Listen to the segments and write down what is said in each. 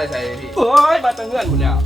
ได้ใส่พี่เอ้ยมาตั้งเงื่อนหมดแล้ว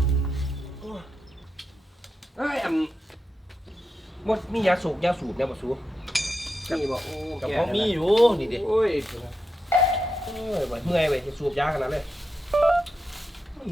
เอ้ยอันหมดมียาสูบยาสูบเนี่ยบ่สูบมีบ่โอ้กับแพ่อมีอยู่นี่ดิโอ้ยเอ้ยบ่เมื่อยไปสูบยาขนาดเลย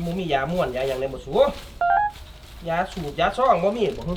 มูมียาม่วนยาอย่างในบ่สูบยาสูบยาซ่องบ่มีบ่ฮึ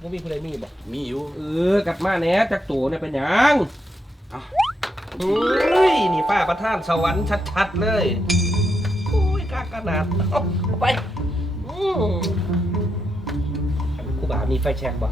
บ่มีผู้ใดมีบ่มีอยู่เออกลับมาแหน่จักตัวเนี่ยเป็นหยังเอ้าเฮ้ยนี่ป้าประธานสวรรค์ชัดๆเลยโอ้ยกากขนาดเอาเอาไปอืมครูบามีไฟแช็กบ่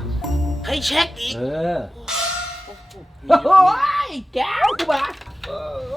ให้เช็คอีกเออโอ้ยแก้วครูบาเออ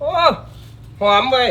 โอ้หอมเว้ย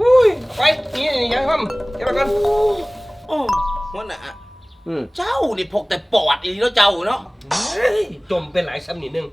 อุ้ยไปนี่นี่ยังห้อมเดี๋ยวกันโอ้หัวหน้า อืมเจ้านี่พกแต่ปอดอีกแล้วเจ้าเนาะเฮ้ยจมเป็นหลายซ้ำนิดนึง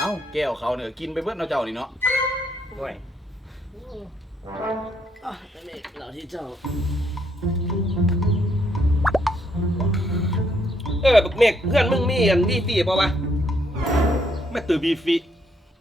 เอ้าแก้วเขาเนี่ยกินไปเบิดเนาะเจ้านี่เนาะด้วยเราที่เจ้า เออบักเมกเพื่อนมึงมีอันวีฟีป่าวะแม่ตื่นบีฟิ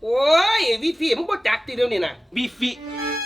โอ้ยวีฟีมึงบ่จักทีเดียวนี่นะบีฟิ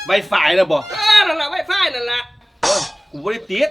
ไวไฟแล้วบ่เออนั่นละไวไฟนั่นละโอ้ยกูบ่ได้ติด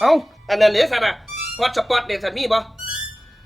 เอ้า อันนั้นเดี๋ยวสัตว์อะฮอตสปอตเดี๋ยวสัตว์มีบ่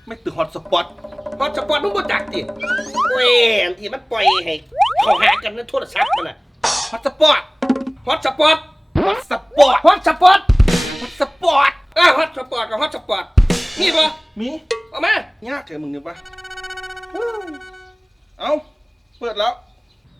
ไม่ตื่นฮอตสปอตฮอตสปอตมึงบ่จักติเว้ยอันที่มันปล่อยให้เขาหากันในโทรศัพท์มันน่ะฮอตสปอตฮอตสปอตฮอตสปอตฮอตสปอตฮอตสปอตเออฮอตสปอตกับฮอตสปอตมีบ่มีเอามายากแค่มึงเนี่ยปะเอ้าเปิดแล้ว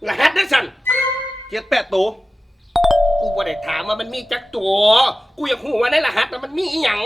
รหัสได้สั่นเจ็ดแปดตัว กูบ่ได้ถามว่ามันมีจักตัว กูอยากรู้ว่าในรหัสน่ะมันมีอีหยัง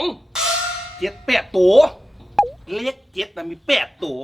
เจ็ดแปดตัว เลขเจ็ดนะมีแปดตัว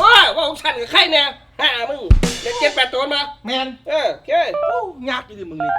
ว้าว่าของฉันกับใครเนี่ยฮ่ามึงเดี๋ยวเจ็ดแปดตัวมา แมนเออโอเคโอ้ยากจริงๆมึงนี่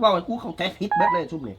ว่าให้กูเข้าใจผิดเบิดเลยชุบนี่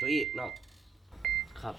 ตัวอีกน้องครับ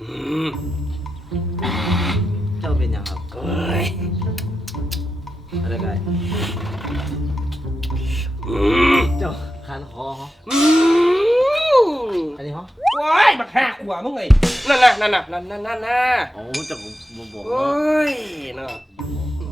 อืมเจ้าเป็นหยังครับ เอ้ย อะไรกันอืมเจ้าคันคอเหรออืมอันนี้เหรอว้ายบักห้าขวามึงไงนั่นน่ะนั่นน่ะนั่นนั่นนั่นน่ะโอ้เจ้าผมผมบอกโอ้ว่ายเนาะ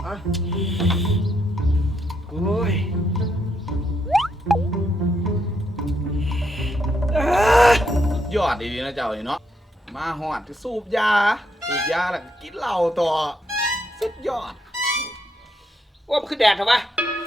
อะโอ้ยอ่ายอดดีๆนะเจ้านี่เนาะมาหอดสูบยา สูบยาแล้วก็กินเหล้าต่อสุดยอด ว่ามันคือแดดเหรอวะ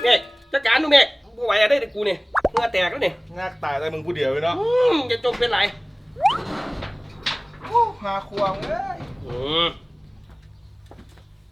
เมฆจัดการดูเมฆบ่ไหวอะไรเด็กกูเนี่ยเหงื่อแตกแล้วเนี่ยงากตายแต่มึงผู้เดียวเลยเนาะอืมจะจมเป็นไรโอ้หาควงเอ้ยอืม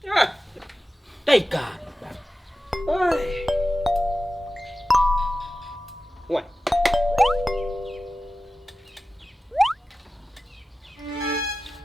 อะได้การเฮ้ยห่วย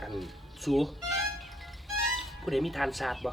กันสูผู้ใดมีทานศาสตร์บ่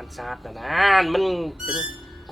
ทานศาสตร์นะนะมันเป็น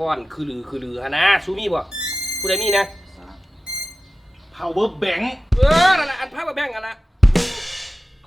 ก้อนคือหรือคือหรือฮะนะสูมีบ่ผู้ใดมีนะ power bank เออนั่นแหละอันพามาแบ่งกันละ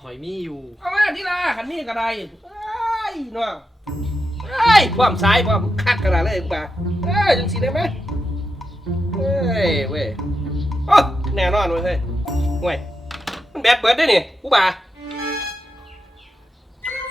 ข่อยมีอยู่ เอามาที่ละขันมีกระไดเอ้ยเนาะเอ้ยความซ้ายความคักกระดาษเลยป่าเอ้ยจังสีได้ไหมเอ้ยเว้ยโอ้แน่นอนเว้ยเฮ้ยเว้ยมันแบดเบิดได้นี่กูบ่า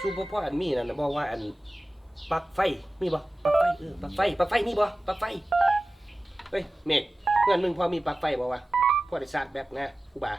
ซูเปอร์พ่ออันมีนั่นนะบอกว่าอัน ปลั๊กไฟมีบ่ปลั๊กไฟเออปลั๊กไฟปลั๊กไฟมีบ่ปลั๊กไฟเฮ้ยเมฆเพื่อนมึงพอมีปลั๊กไฟบ่วะพ่อได้ชาร์จแบตนะกูบ่า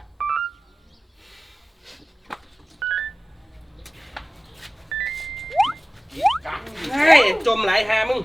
เฮ้ยจมหลายหามึง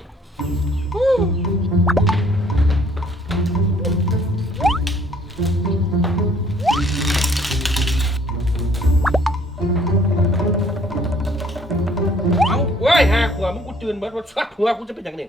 เอาเว้ยหาขวามึงกูจืนเบิดว่าชัดหัวกูจะเป็นอย่างนี้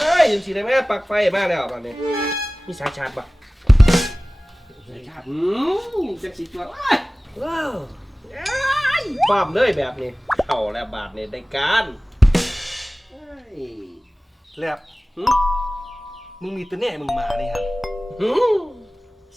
เฮ้ยยังสีได้ไหมปลักไฟมาแล้วบ้านนี้มีสายชาร์จปะสายชาร์จอืมจังสีตัวว้ายว้าวเอ้ยบ้ามเลยแบบนี้เข้าแล้วบาทนี่ได้การเฮ้ยแลบหึมึงมีตัวแน่มึงมานี่ครับหึ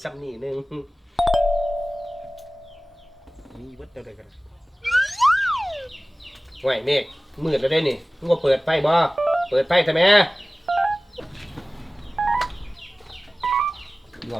สักนี่หนึ่งมีวัดเดียวกันไหวเมฆมืดแล้วได้นี่มึงก็เปิดไฟบ่เปิดไฟทำไมไหว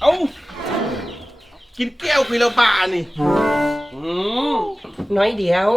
เอ้า กินแก้วคุยละบานี่ อืมน้อยเดียว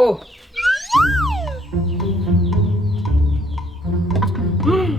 อืม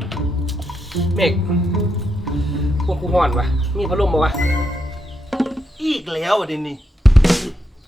เมกพวกกูห่อนวะมีพัดลมมาวะอีกแล้วอะเดนนี่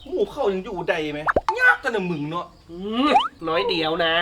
หมูเข้ายังอยู่ใดไหม ยากกันนะมึงเนาะอืมน้อยเดียวนะ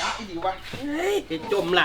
ยากดีวะเฮ้ยจะจมไหล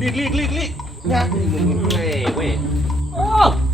ลีกลีกลีกลีกยากดีมึงเว้ยเว้ยโอ้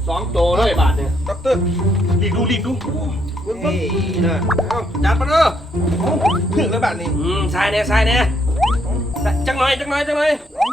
สองโตเลยบาทเนี่ยด็อกเตอร์ลีกดูลีกดูโอ้เบิ่งเฮ้เบิ่งยนะเอาจัดมาเด้อเอ้าถึงแล้วบาทนี้อืมใส่เนี่ยใส่เนี่ยใส่จังหน่อยจังหน่อยจังหน่อย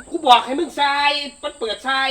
กูบอกให้มึงใส่มันเปิดใส่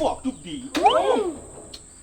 ปอกจุกดี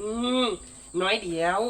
อืมน้อยเดียว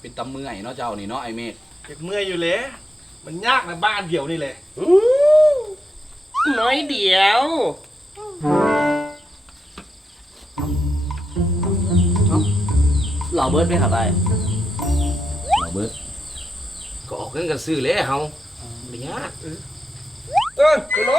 เป็นตำเมื่อยเนาะเจ้านี่เนาะไอ้เมฆเจ็บเมื่อยอยู่เลยมันยากในะบ้านเดียวนี่แหละอืมน้อยเดียวเหล่าเบิร์ดไหมครับไอ้เหล่าเบิร์ดก็ออกเงินกันซื้อเลยเฮาไม่ยากเออฮัลโหล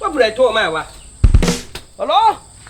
ว่าผู้ใดโทรมาวะฮัลโหล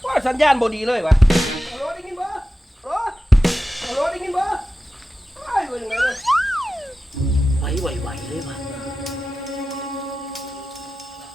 ว่าสัญญาณบดีเลยวะฮัลโหลได้ยินบ่ฮัลโหลฮัลโหลได้ยินบ่ไอ้เว้ยยังไงเลยไหวไหวไหวเลยมัน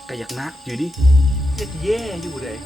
ก็อยากนักอยู่ดิเจ็ดแย่อยู่เลย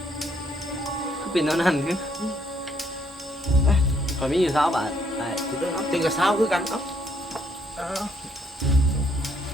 คือเป็นเท่านั้นคือขอยมีอยู่สามบาทไอ้คุณด้วยครับถึงกับเช้าคือกันเอ้า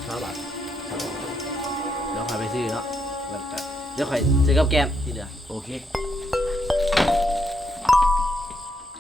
สามบาทเดี๋ยวขอยไปซื้อเนาะแล้วก็เดี๋ยวขอยซื้อกับแก้มที่เหลือโอเค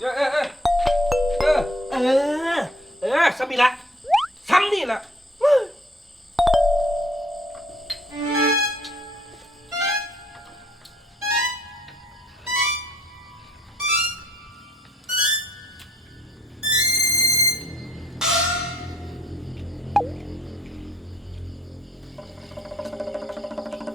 เออเออเออเออเออเออซ้ำนี่ละซ้ำนี่ละ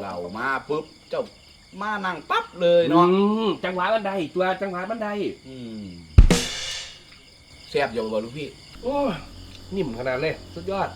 เรามาปุ๊บเจ้า มานั่งปั๊บเลยเนาะอืมจังหวะบันไดตัวจังหวะบันไดอืมแซ่บอยู่บ่ลูกพี่โอ้ยนิ่มขนาดเลยสุดยอด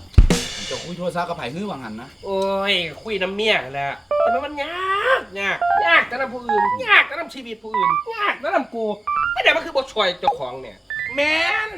เจะคุยโทรศัพท์กับไผ่ฮื้อวังหันนะโอ้ย คุยน้ำเมียแหละแต่ว่ามันยากยากยากแต่น้ำผู้อื่นยากแต่น้ำชีวิตผู้อื่นยากแต่น้ำกูไม่ได้มันคือบ่ช่วยเจ้าของเนี่ย แมน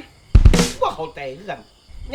ว่าเข้าใจคือกัน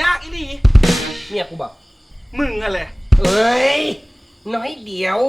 ยากอีหลีเมียกูบอกมึงอะไรเอ้ยน้อยเดียว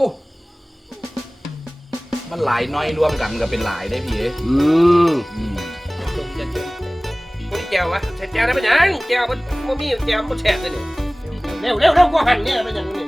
มันหลายน้อยรวมกันก็เป็นหลายได้พี่เอ้ยอืมอืมจมจะจมคนที่แจววะใช้แจวได้ปะยังแจวมันมันมีแจวมันแฉะเลยเนี่ยเร็วเร็วเร็วกว่าหันเนี่ยเป็นยังไง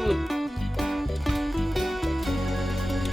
อืม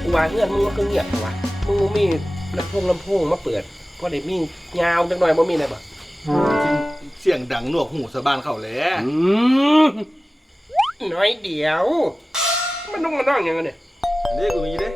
กูว่าเงื่อนมึงก็เงียบวะมึงมีลำโพงลำโพงมาเปิดพอได้มียาวจังหน่อยบ่มีอะไรบ่เสียงดังหนวกหูสะบานเขาแหล้วอืมน้อยเดียว มันต้องมาน้องยังไงเนี่ยเรียกกูมีเด้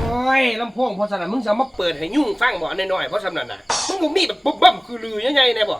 โอ้ยลำโพงเพอสนั่นมึงจะมาเปิดให้ยุ่งฟังบ่น้อยๆเพราะสำนันน่ะมึงบ่มีแบบปุ๊บบั้มคือลือยังไงเนี่ยบ่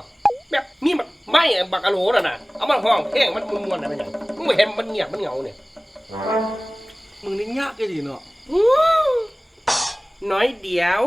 แบบมีแบบไม่อะบักกะโหลน่ะน่ะเอามาห้องเพลงมันมวนๆน่ะเป็นหยังมึงไม่เห็นมันเงียบมันเหงาเนี่ยมึงนี่ยากไอ้ดีเนาะอืมน้อยเดียว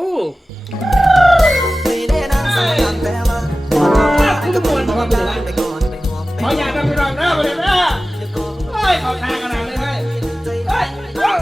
ขออย่าทำไปรองหน้าไปเลยนะเฮ้ ยเขาทางขนาดเลยเฮ้ยเฮ้ยเฮ้ย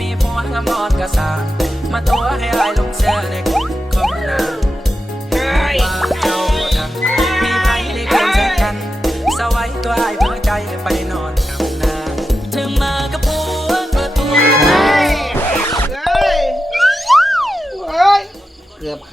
มีผัวทำนอนกระสามาตัวให้อาย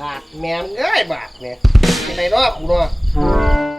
ขาดแมมเอ้ยบาดเนี่ยเป็นไรเนาะกูเนาะ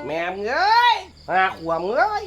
แมมเอ้ยมาขวมเอ้ย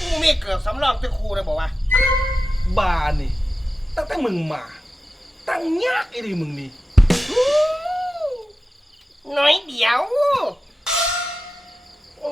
มึงมีเกือบสำรองตะครูเลยบอกว่าบานนี่ตั้งแต่มึงมา ตั้งยากไอ้ดีมึงนี่น้อยเดียวโอ้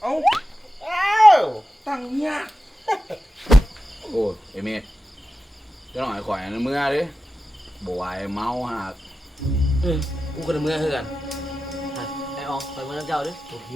เอาเอ้าตั้งยากโอ้ยไอ้เมฆเจะหน่อยข่อยนะเมื่อดิบ่ไหวเมาหักเออกูก็เมื่อคือกันอะไอ้อองไปเมื่อน้ำเจ้าดิโอเค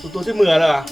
ตัวตัวที่เมือแล้วอะ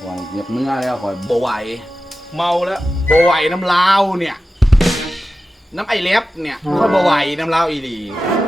ข่อยเหยียบเมื่อแล้วข่อยบ่ไหวเมาแล้วบ่ไหวน้ำลาวเนี่ย น้ำไอแลบเนี่ยค่อยบ่ไหวน้ำเหล้าอีหลี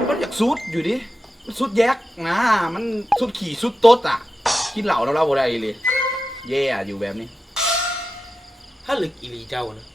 มันอยากสุดอยู่ดิมันสุดแยกนะมันสุดขี่สุดโต๊ดอะกินเหล้าน้ำเหล้าบ่ได้อีหลีแย่อะอยู่แบบนี้ถ้าลึกอีหลีเจ้านะ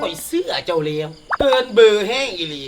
ข่อยเสื้อเจ้าเลวเกินเบอร์แห้งอีหลี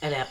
ไอ้แลบ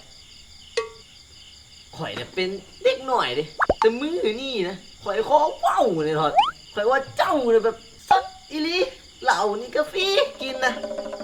ข่อยเนี่ยเป็นเด็กหน่อยดิแต่มือนี่นะข่อยคอเว้าเลยทอดข่อยว่าเจ้าเนี่ยแบบสัดอีหลีเหล่านี่กาแฟกินนะ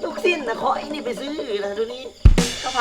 ยกสิ้นนะข่อยนี่ไปซื้อนะตัวนี้กระไพ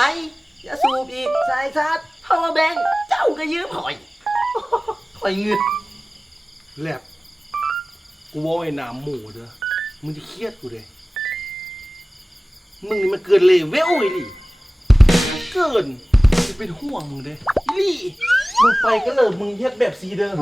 ยาสูบอีกสายชาร์จพาวเวอร์แบงค์เจ้าก็ยืมข่อย ข่อยเงืดแลบกูว่าไอ้หนามหมูเด้อมึงจะเครียดกูเลยมึงนี่มันเกินเลเวลอีหลี เกินกูเป็นห่วงมึงเด้อีหลีมึงไปก็เลยมึงเฮ็ดแบบซีเด้อ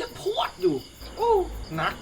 ยังโพดอยู่โอ้หนัก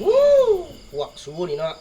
อู้พวกสูนี่เนาะ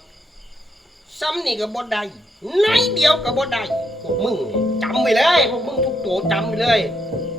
ซ้ำนี่ก็บ่ได้ไหนเดียวก็บ่ได้พวกมึงนี่จำไว้เลยพวกมึงทุกตัวจำไว้เลย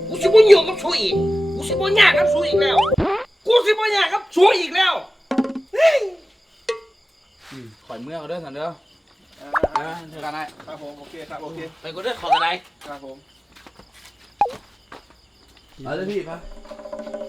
กูสิบ่ยุ่งกับสูอีกกูสิบ่ยากกับสูอีกแล้วกูสิบ่ยากกับสูอีกแล้วเฮ้ยข่อยเมื่อเอาเด้อสันเด้อ เออเจอกันได้ครับผม โอเคครับ โอเค ไปกูได้ขอกระไดครับผมเอาเลยพี่ปะ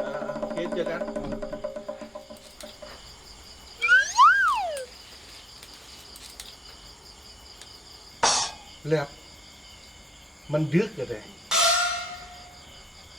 อ่าโอเค เจอกัน แลบมันดึกอะเด้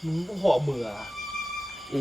มึงก็ห่อมืออะ เอ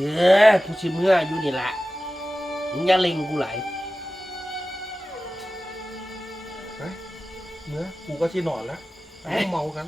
อกูสิเมื่ออยู่นี่แหละมึงอย่าเล็งกูไหลาย เนื้อกูก็ที่นอนแล้วไปเมากัน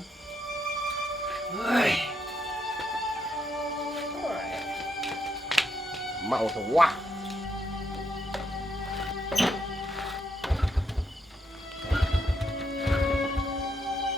เมาเถอะวะ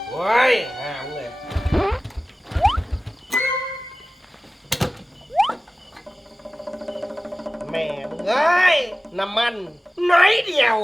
โอ้ยห้ามเลยแม่มึงเอ้ยน้ำมันไหนเดียว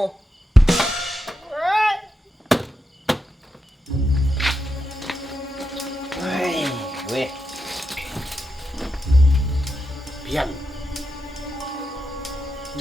พียน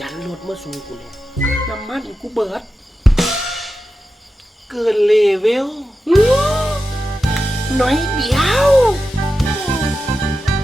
ยันรถมาสู่กูเนี่ยน้ำมันกูเบิด เกินเลเวลน้อยเดียว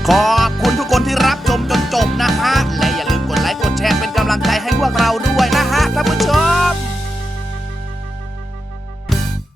ขอบคุณทุกคนที่รับชมจนจบนะฮะ และอย่าลืมกดไลค์กดแชร์เป็นกำลังใจให้พวกเราด้วยนะฮะท่านผู้ชม